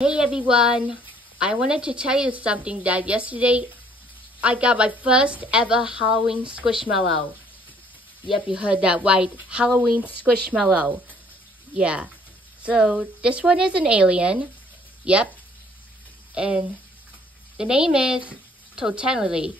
Hey everyone, I wanted to tell you something that yesterday I got my first ever Halloween Squishmallow. Yep, you heard that right, Halloween Squishmallow. Yeah, so this one is an alien. Yep, and the name is Totality.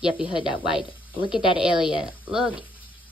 Yep, you heard that right. Look at that alien. Look,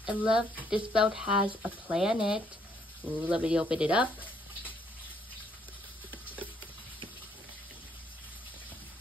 I love this belt has a planet. Ooh, let me open it up.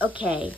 Okay.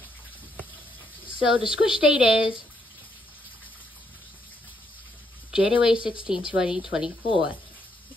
So the squish date is January 16, 2024.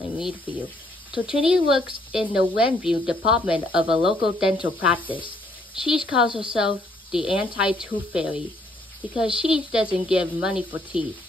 Let me read for you. So Trinity works in the Wenview department of a local dental practice. She calls herself the anti-tooth fairy because she doesn't give money for teeth.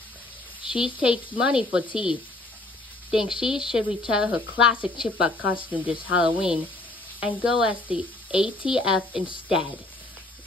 She takes money for teeth. Thinks she should return her classic chipmunk costume this Halloween and go as the ATF instead.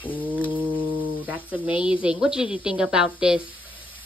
Ooh, that's amazing. What did you think about this?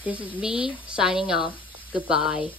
This is me signing off. Goodbye.